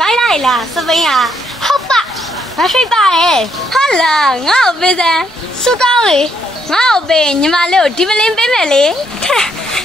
မိုင်းလိုက်လားစပိန်ကဟုတ်ပါဘာရှိပါလဲဟာလာငါ့ကိုပေးစမ်းစူတောင်းလေငါ့ကိုပေးညီမလေးကိုဒီပလင်းပေးမယ်လေ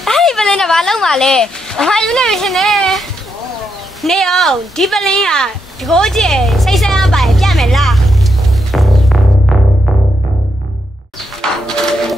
အဲ့ဒီပလင်းနဲ့ဘာလုပ်မှာလဲအမယူနေပြီရှင်နေနေအောင်ဒီပလင်းကဒီကိုကျဲစိတ်ဆန်းအပိုင်ပြမယ်လား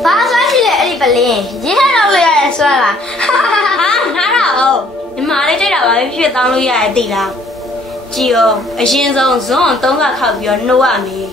ဘာဆွဲရှိလဲအဲ့ဒီပလင်းရေးထတော့လို့ရတယ်ဆွဲလားဟာနားတော့အောင်ညီမလေးတိုက်တာပါပဲဖြစ်ဖြစ်တောင်းလို့ရတယ်သိလား ကြည်အောင်အရင်ဆုံးဇွန်းအောင်သုံးခါခောက်ပြီးတော့နှိုးရမယ်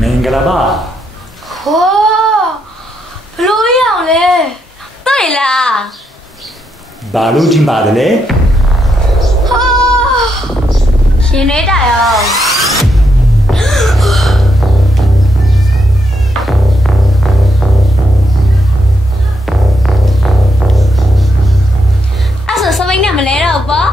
မင်္ဂလာပါဟိုးဘလို့ရအောင်လဲတွေ့လားဘာလို့ထင်ပါတယ်လဲဟိုးရှင်နေတိုင်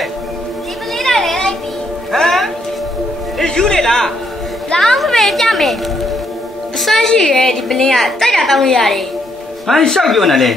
လဲဒီပလင်းနဲ့လဲလိုက်ပြီဟမ်ဒီယူနေလားလောင်းဖမေပြမယ်အစွမ်းရှိရဲ့ဒီပလင်းကတိုက်တာတောင်းလို့ရတယ်ဟမ်ရှောက်ပြောနေလေ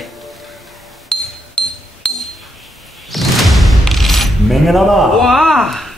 မင်္ဂလာပါဝါ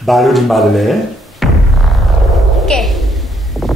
ဘာလို့ထင်ပါတယ်လဲကဲ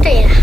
တွေ့လား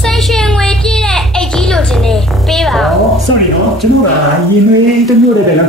ဆန်ရွှေငွေပြည့်တဲ့အိတ်ကြီးလိုချင်နေပေးပါဦးအော် sorry နော်ကျွန်တော်ကရင်မေးတစ်မျိုးတည်းပဲနော်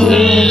morrer.